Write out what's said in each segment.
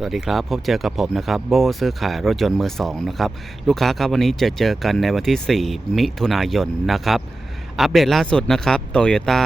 สวัสดีครับ พบเจอกับผมนะครับ โบซื้อขายรถยนต์มือสองนะครับลูกค้าครับวันนี้จะเจอกันในวันที่ 4 มิถุนายนนะครับ อัปเดตล่าสุดนะครับโตโยต้า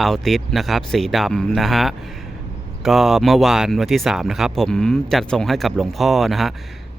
อัลติสนะครับสีดำนะฮะก็เมื่อวานวันที่ 3 นะครับ ผมจัดส่งให้กับหลวงพ่อนะฮะ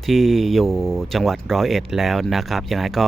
ที่อยู่จังหวัดร้อยเอ็ดแล้วนะครับยังไงก็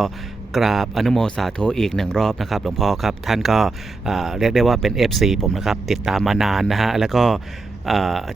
กราบอนุโมสาธุอีกหนึ่งรอบนะครับ หลวงพ่อครับท่านก็อ่าเรียกได้ว่าเป็น FC ผมนะครับติดตามมานานนะฮะแล้วก็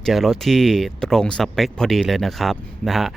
เจอรถที่ตรงสเปคพอดีเลยนะครับนะฮะ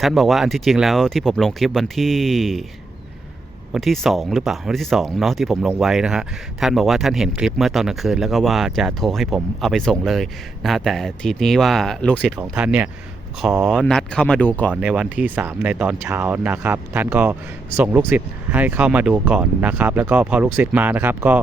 ท่านบอกว่าอันที่จริงแล้วที่ผมลงคลิปวันที่วันที่ 2 หรือเปล่าวันที่2เนาะที่ผมลงไว้นะฮะท่านบอกว่าท่านเห็นคลิปเมื่อตอนกลางคืน แล้วก็ว่าจะโทรให้ผมเอาไปส่งเลยนะฮะแต่ทีนี้ว่าลูกศิษย์ของท่านเนี่ยขอนัดเข้ามาดูก่อนในวันที่ 3 ในตอนเช้านะครับ ท่านก็ส่งลูกศิษย์ให้เข้ามาดูก่อนนะครับ แล้วก็พอลูกศิษย์มานะครับ ก็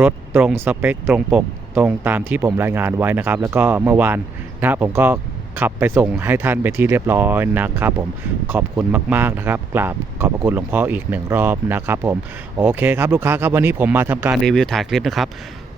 รถตรงสเปคตรงปก ตรงตามที่ผมรายงานไว้นะครับ แล้วก็เมื่อวานนะฮะผมก็ขับไปส่งให้ท่านไปนที่เรียบร้อยนะครับผมขอบคุณมากๆนะครับกราบขอบพระคุณหลวงพ่ออีกหนึ่งรอบนะครับผมโอเคครับลูกค้าครับวันนี้ผมมาทำการรีวิวถ่ายคลิปนะครับ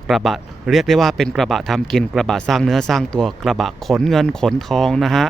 กระบะเรียกได้ว่าเป็นกระบะทำกินกระบะสร้างเนื้อสร้างตัวกระบะขนเงินขนทองนะฮะ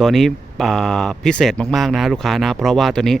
ตัวนี้พิเศษมากๆนะลูกค้านะเพราะว่าตัวนี้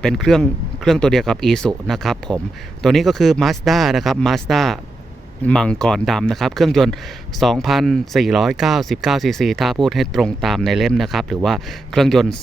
เป็นเครื่องเครื่องตัวเดียวกับ e s u นะครับผมตัวนี้ก็คือ Mazda นะครับ Mazda มังกรดำนะครับ เครื่องยนต์ 2,499 ซีซี ถ้าพูดให้ตรงตามในเล่มนะครับ หรือว่าเครื่องยนต์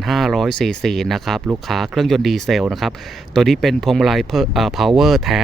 2,500 ซีซีนะครับ ลูกค้าเครื่องยนต์ดีเซลนะครับ ตัวนี้เป็นพวงมาลัยเอ่อ power แท้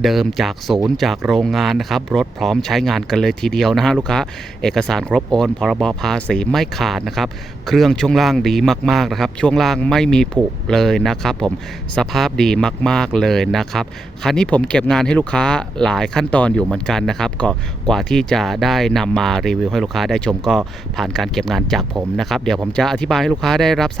เดิมจากศูนย์จากโรงงานนะครับ รถพร้อมใช้งานกันเลยทีเดียวนะฮะลูกค้า เอกสารครบโอน พรบภาษีไม่ขาดนะครับ เครื่องช่วงล่างดีมากๆนะครับ ช่วงล่างไม่มีผุเลยนะครับ ผม สภาพดีมาก ๆเลยนะครับ คันนี้ผมเก็บงานให้ลูกค้าหลายขั้นตอนอนอยู่เหมือนกันนะครับก็กว่าที่จะได้นำมารีวิวให้ลูกค้าได้ชมก็ผ่านการเก็บงานจากผมนะครับ เดี๋ยวผมจะอธิบายให้ลูกค้าได้รับท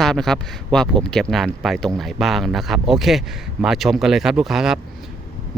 ราบนะครับ ว่าผมเก็บงานไปตรงไหนบ้างนะครับ โอเค มาชมกันเลยครับลูกค้าครับ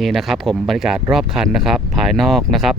นี่นะครับผมบรรยากาศรอบคันนะครับ ภายนอกนะครับ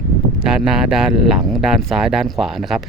ด้านหน้าด้านหลัง ด้านซ้ายด้านขวานะครับ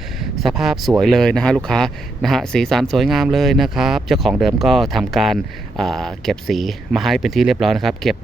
สภาพสวยเลยนะฮะลูกค้านะฮะสีสันสวยงามเลยนะครับ เจ้าของเดิมก็ทำการเก็บสีมาให้เป็นที่เรียบร้อยนะครับ เก็บ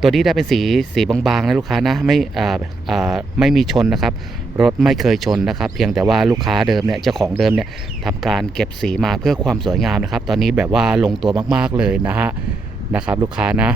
ตัวนี้ได้เป็นสีสีบางๆนะลูกค้านะไม่ไม่มีชนนะครับรถไม่เคยชนนะครับ เพียงแต่ว่าลูกค้าเดิมเนี่ยเจ้าของเดิมเนี่ยทำการเก็บสีมาเพื่อความสวยงามนะครับ ตอนนี้แบบว่าลงตัวมากๆเลยนะฮะนะครับ ลูกค้านะ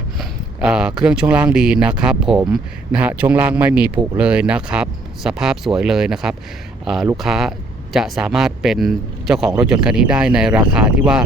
เเครื่องช่วงล่างดีนะครับ ผมนะฮะช่วงล่างไม่มีผุเลยนะครับ สภาพสวยเลยนะครับลูกค้าจะสามารถเป็นเจ้าของรถยนต์คันนี้ได้ในราคาที่ว่า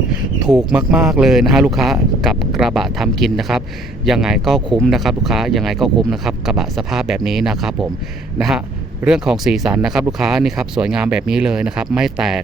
ถูกมาก ๆเลยนะฮะลูกค้ากับกระบะทำกินนะครับยังไงก็คุ้มนะครับลูกค้ายังไงก็คุ้มนะครับกระบะสภาพแบบนี้นะครับผมนะฮะเรื่องของสีสันนะครับลูกค้านี่ครับสวยงามแบบนี้เลยนะครับไม่แตก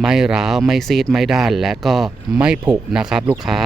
ไม่ร้าวไม่ซีดไม่ด้าน และก็ไม่ผุนะครับลูกค้า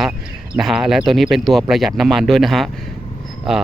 นะฮะและตัวนี้เป็นตัวประหยัดน้ำมันด้วยนะฮะ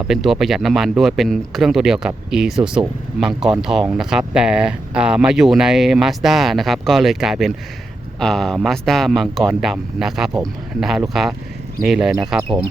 เป็นตัวประหยัดน้ำมันด้วยเป็นเครื่องตัวเดียวกับ e s u s u มังกรทองนะครับ แต่มาอยู่ใน Mazda นะครับก็เลยกลายเป็นมาสด้ามังกรดำนะครับผมนะฮะลูกค้านี่เลยนะครับผม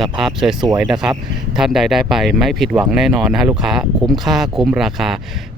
สภาพสวยๆนะครับ ท่านใดได้ไปไม่ผิดหวังแน่นอนนะฮะลูกค้าคุ้มค่าคุ้มราคา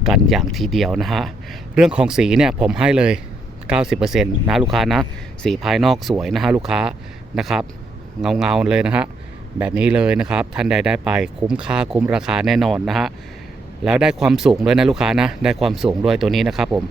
กันอย่างทีเดียวนะฮะเรื่องของสีเนี่ยผมให้เลย 90%นะลูกค้านะสีภายนอกสวยนะฮะลูกค้านะครับ เงาเงาๆเลยนะฮะแบบนี้เลยนะครับ ท่านใดได้ไปคุ้มค่าคุ้มราคาแน่นอนนะฮะแล้วได้ความสูงด้วยนะลูกค้านะได้ความสูงด้วยตัวนี้นะครับผม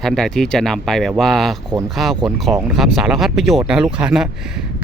ท่านใดที่จะนำไปแบบว่าขนข้าวขนของนะครับสารพัดประโยชน์นะลูกค้านะ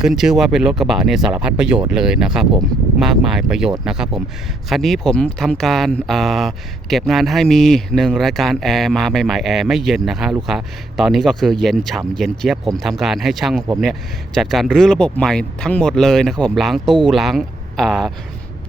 ขึ้นชื่อว่าเป็นรถกระบะเนี่ยสารพัดประโยชน์เลยนะครับผมมากมายประโยชน์นะครับผมคันนี้ผมทำการเอ่อเก็บงานให้มีหนึ่งรายการแอร์มาใหม่ๆแอร์ไม่เย็นนะคะลูกค้าตอนนี้ก็คือเย็นฉ่ำเย็นเจี๊ยบผมทำการให้ช่างของผมเนี่ยจัดการรื้อระบบใหม่ทั้งหมดเลยนะครับผมล้างตู้ล้างอ่า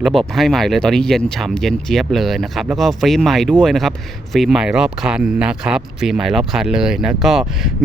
ระบบให้ใหม่เลยตอนนี้เย็นฉ่ำเย็นเจี๊ยบเลยนะครับ แล้วก็ฟิล์มใหม่ด้วยนะครับ ฟิล์มใหม่รอบคันนะครับ ฟิล์มใหม่รอบคันเลยนะ ก็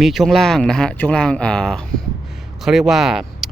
มีช่วงล่างนะฮะ ช่วงล่างเขาเรียกว่า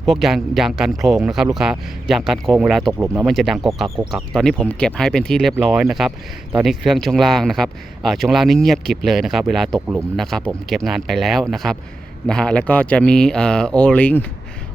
พวกยางยางกันโครงนะครับลูกค้ายางกันโครงเวลาตกหลุมแล้วมันจะดังกกกักกกกักตอนนี้ผมเก็บให้เป็นที่เรียบร้อยนะครับตอนนี้เครื่องช่วงล่างนะครับช่วงล่างนี่เงียบกิบเลยนะครับเวลาตกหลุมนะครับผมเก็บงานไปแล้วนะครับนะฮะแล้วก็จะมีโอลิง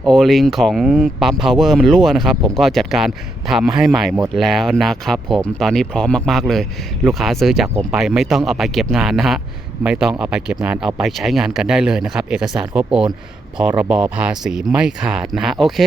โอลิงของปั๊มพาวเวอร์มันรั่วนะครับ ผมก็จัดการทำให้ใหม่หมดแล้วนะครับผมตอนนี้พร้อมมากๆเลย ลูกค้าซื้อจากผมไปไม่ต้องเอาไปเก็บงานนะฮะไม่ต้องเอาไปเก็บงานเอาไปใช้งานกันได้เลยนะครับ เอกสารครบโอนพรบภาษีไม่ขาดนะฮะโอเค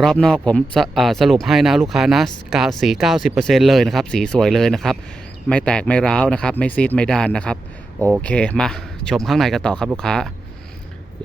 รอบนอกผมสสรุปให้นะลูกค้านะกาสี 90%เลยนะครับ สีสวยเลยนะครับ ไม่แตกไม่ร้าวนะครับ ไม่ซีดไม่ด้านนะครับ โอเคมาชมข้างในกันต่อครับลูกค้า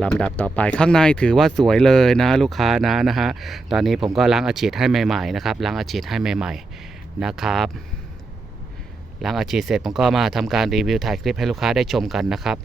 ลำดับต่อไปข้างในถือว่าสวยเลยนะลูกค้านะนะฮะตอนนี้ผมก็ล้างอาชีดให้ใหม่ๆนะครับล้างอาชีดให้ใหม่ๆนะครับล้างอาชีดเสร็จผมก็มาทำการรีวิวถ่ายคลิปให้ลูกค้าได้ชมกันนะครับ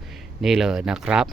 นี่เลยนะครับ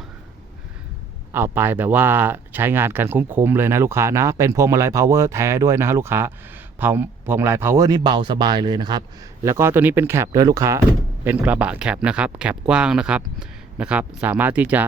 เอาไปแบบว่าใช้งานกันคุ้มๆเลยนะลูกค้านะ เป็นพวงมาลัย power แท้ด้วยนะฮะลูกค้าพวงพวงมาลัย power นี่เบาสบายเลยนะครับ แล้วก็ตัวนี้เป็นแคปด้วยลูกค้าเป็นกระบะแคปนะครับแคปกว้างนะครับ นะครับ สามารถที่จะ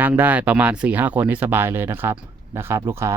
นั่งได้ประมาณ 4-5 คนนี่สบายเลยนะครับนะครับ ลูกค้า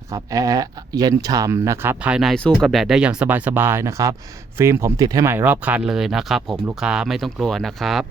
นะครับแอร์เย็นฉ่ำนะครับ ภายในสู้กับแดดได้อย่างสบายๆนะครับ ฟิล์มผมติดให้ใหม่รอบคันเลยนะครับ ผมลูกค้าไม่ต้องกลัวนะครับ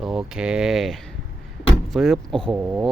โอเคฟึบโอ้โห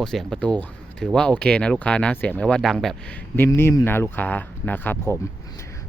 เสียงประตู ถือว่าโอเคนะลูกค้านะ เสียงไม่ว่าดังแบบนิ่มๆนะลูกค้านะครับผม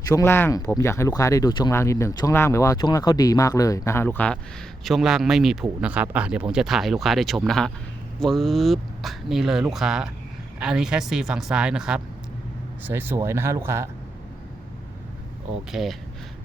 ช่วงล่างผมอยากให้ลูกค้าได้ดูช่วงล่างนิดหนึ่งช่วงล่างแปลว่าช่วงล่างเขาดีมากเลยนะฮะลูกค้าช่วงล่างไม่มีผุนะครับอะเดี๋ยวผมจะถ่ายให้ลูกค้าได้ชมนะฮะวืบนี่เลยลูกค้า อันนี้แคสซีฝั่งซ้ายนะครับ สวยๆนะฮะลูกค้าโอเค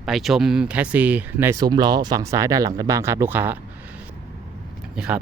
ไปชมแคสซีในซุ้มล้อฝั่งซ้ายด้านหลังกันบ้างครับ ลูกค้านี่ครับ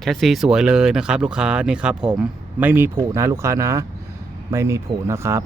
แคสซีสวยเลยนะครับ ลูกค้านี่ครับผมไม่มีผุนะลูกค้านะ ไม่มีผุนะครับ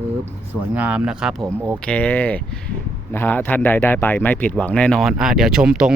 ปึ๊บสวยงามนะครับผมโอเคนะฮะท่านใดได้ไปไม่ผิดหวังแน่นอนอะเดี๋ยวชมตรง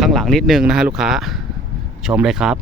ข้างหลังนิดนึงนะฮะลูกค้าชมเลยครับ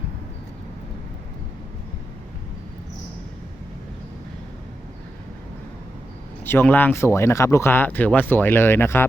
ช่วงล่างสวยนะครับ ลูกค้าถือว่าสวยเลยนะครับ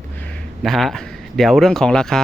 นะฮะเดี๋ยวเรื่องของราคา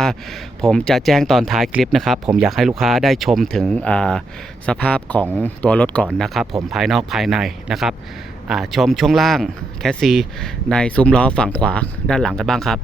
ผมจะแจ้งตอนท้ายคลิปนะครับ ผมอยากให้ลูกค้าได้ชมถึงสภาพของตัวรถก่อนนะครับ ผมภายนอกภายในนะครับ ชมช่วงล่างแคสซีในซุ้มล้อฝั่งขวาด้านหลังกันบ้างครับ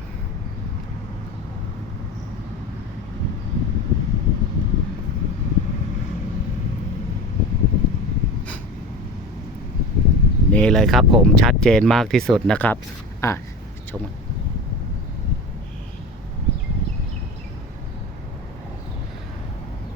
นี่เลยครับผมชัดเจนมากที่สุดนะครับ อะ ชม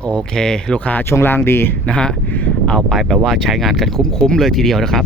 โอเค ลูกค้าช่วงล่างดีนะฮะ เอาไปแบบว่าใช้งานกันคุ้มๆเลยทีเดียวนะครับ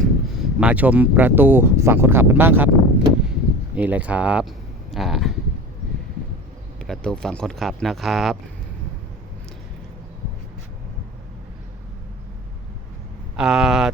มาชมประตูฝั่งคนขับกันบ้างครับ นี่เลยครับอ่าประตูฝั่งคนขับนะครับ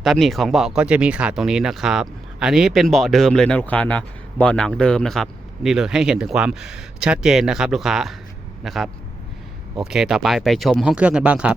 ตำหนิของเบาะก็จะมีขาดตรงนี้นะครับ อันนี้เป็นเบาะเดิมเลยนะลูกค้านะ เบาะหนังเดิมนะครับ นี่เลยให้เห็นถึงความชัดเจนนะครับลูกค้านะครับ โอเค ต่อไปไปชมห้องเครื่องกันบ้างครับ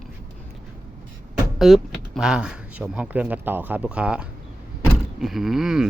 อึ๊บ มาชมห้องเครื่องกันต่อครับลูกค้า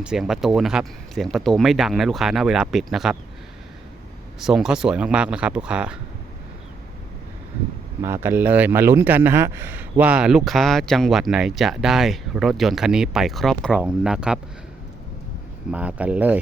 เสียงประตูนะครับ เสียงประตูไม่ดังนะลูกค้าหนะเวลาปิดนะครับ ทรงเขาสวยมากๆนะครับ ลูกค้า มากันเลยมาลุ้นกันนะฮะว่าลูกค้าจังหวัดไหนจะได้รถยนต์คันนี้ไปครอบครองนะครับ มากันเลย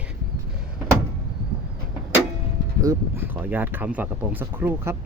อึ๊บขออนุญาตค้ำฝากระโปรงสักครู่ครับ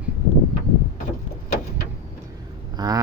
อ่า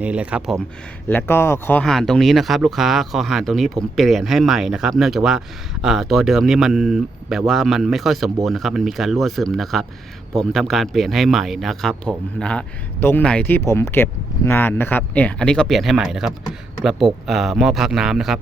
นี่เลยครับผมแล้วก็คอหานตรงนี้นะครับ ลูกค้าคอหานตรงนี้ผมเปลี่ยนให้ใหม่นะครับ เนื่องจากว่าตัวเดิมนี่มันแบบว่ามันไม่ค่อยสมบูรณ์นะครับ มันมีการรั่วซึมนะครับ ผมทำการเปลี่ยนให้ใหม่นะครับผมนะฮะตรงไหนที่ผมเก็บงานนะครับเนี่ยอันนี้ก็เปลี่ยนให้ใหม่นะครับ กระปุกอ่อหม้อพักน้ำนะครับ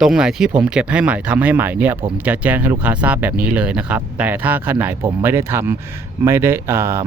ตรงไหนที่ผมเก็บให้ใหม่ทำให้ใหม่เนี่ยผมจะแจ้งให้ลูกค้าทราบแบบนี้เลยนะครับ แต่ถ้าคันไหนผมไม่ได้ทำไม่ได้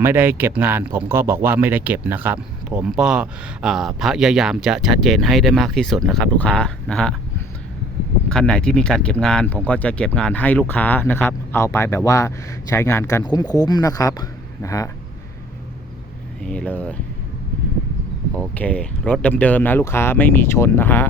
ไม่ได้เก็บงาน ผมก็บอกว่าไม่ได้เก็บนะครับ ผมก็พยายามจะชัดเจนให้ได้มากที่สุดนะครับ ลูกค้านะฮะคันไหนที่มีการเก็บงาน ผมก็จะเก็บงานให้ลูกค้านะครับ เอาไปแบบว่าใช้งานกันคุ้มๆนะครับนะฮะนี่เลยโอเค รถเดิมๆนะลูกค้าไม่มีชนนะฮะ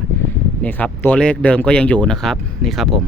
นี่ครับตัวเลขเดิมก็ยังอยู่นะครับนี่ครับผม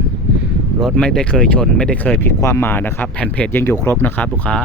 รถไม่ได้เคยชน ไม่ได้เคยพลิกความมานะครับ แผ่นเพจยังอยู่ครบนะครับ ลูกค้า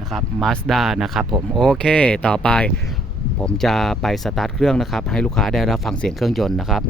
นะครับมาสด้านะครับผมโอเคต่อไป ผมจะไปสตาร์ทเครื่องนะครับ ให้ลูกค้าได้รับฟังเสียงเครื่องยนต์นะครับ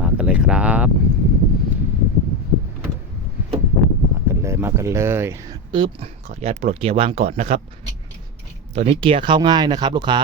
มากันเลยครับมากันเลยมากันเลยอึ๊บขออนุญาตปลดเกียร์ว่างก่อนนะครับ ตัวนี้เกียร์เข้าง่ายนะครับ ลูกค้า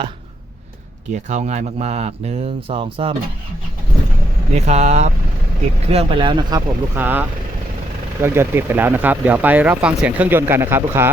เกียร์เข้าง่ายมากๆหนึ่งสองสามนี่ครับติดเครื่องไปแล้วนะครับ ผมลูกค้าเครื่องยนต์ติดไปแล้วนะครับ เดี๋ยวไปรับฟังเสียงเครื่องยนต์กันนะครับ ลูกค้า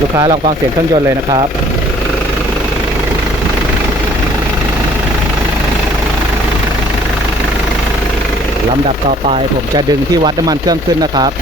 ลูกค้าลองฟังเสียงเครื่องยนต์เลยนะครับลำดับต่อไปผมจะดึงที่วัดน้ำมันเครื่องขึ้นนะครับ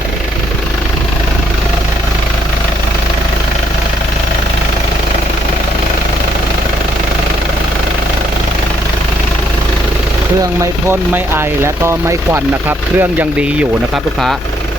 เครื่องไม่พ่นไม่ไอและก็ไม่ควันนะครับ เครื่องยังดีอยู่นะครับลูกค้า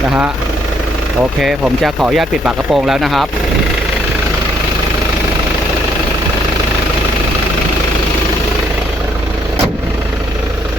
นะฮะโอเค ผมจะขออนุญาตปิดปากกระโปรงแล้วนะครับ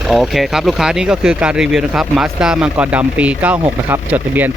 โอเคครับ ลูกค้านี่ก็คือการรีวิวนะครับ Mazda มังกรดำปี 96 นะครับ จดทะเบียน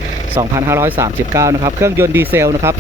2539 นะครับ เครื่องยนต์ดีเซลนะครับ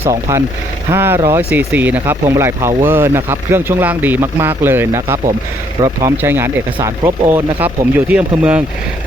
2,500 ซีซีนะครับ พวงมาลัยพาวเวอร์นะครับ เครื่องช่วงล่างดีมากๆเลยนะครับผม รถพร้อมใช้งานเอกสารครบโอนนะครับ ผมอยู่ที่อำเภอเมือง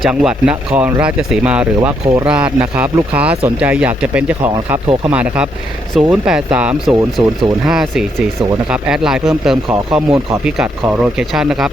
จังหวัดนครราชสีมาหรือว่าโคราชนะครับ ลูกค้าสนใจอยากจะเป็นเจ้าของนะครับ โทรเข้ามานะครับ 0830005440 นะครับ แอดไลน์เพิ่มเติมขอข้อมูลขอพิกัดขอโลเคชั่นนะครับ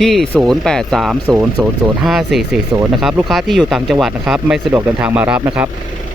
ที่ 0830005440 นะครับ ลูกค้าที่อยู่ต่างจังหวัดนะครับ ไม่สะดวกเดินทางมารับนะครับ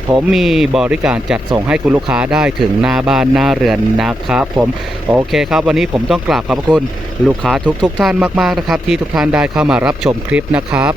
ผมมีบริการจัดส่งให้คุณลูกค้าได้ถึงหน้าบ้านหน้าเรือนนะครับผมโอเคครับ วันนี้ผมต้องกราบขอบคุณลูกค้าทุกทุกๆท่านมากๆนะครับ ที่ทุกท่านได้เข้ามารับชมคลิปนะครับ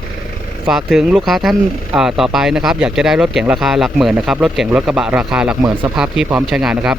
ฝากถึงลูกค้าท่านาต่อไปนะครับ อยากจะได้รถเก๋งราคาหลักหมื่นนะครับรถเก๋งรถกระบะราคาหลักหมื่นสภาพที่พร้อมใช้งานนะครับ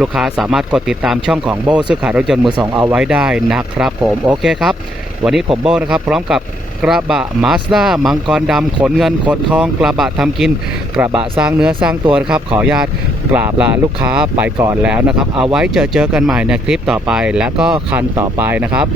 ลูกค้าสามารถกดติดตามช่องของโบซื้อขายรถยนต์มือสองเอาไว้ได้นะครับ ผมโอเคครับ วันนี้ผมโบนะครับ พร้อมกับ กระบะมาสด้ามังกรดำขนเงินขนทอง กระบะทำกิน กระบะสร้างเนื้อสร้างตัวนะครับขออนุญาตกราบลาลูกค้าไปก่อนแล้วนะครับ เอาไว้เจอเจอกันใหม่ในคลิปต่อไปและก็คันต่อไปนะครับ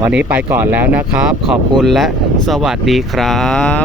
วันนี้ไปก่อนแล้วนะครับ ขอบคุณและสวัสดีครับ